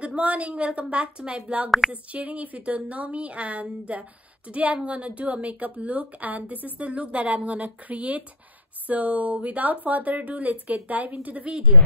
good morning. Welcome back to my blog. This is Tshering if you don't know me and uh, today I'm gonna do a makeup look and this is the look that I'm gonna create. So without further ado, let's get dive into the video.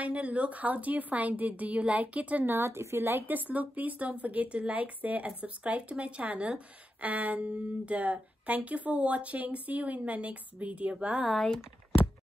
Final look? How do you find it? Do you like it or not? If you like this look please don't forget to like share and subscribe to my channel. And uh, thank you for watching. See you in my next video. Bye